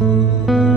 Música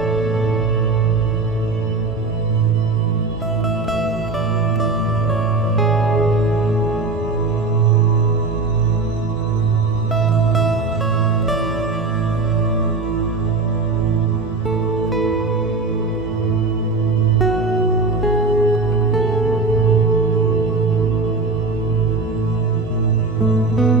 Thank you.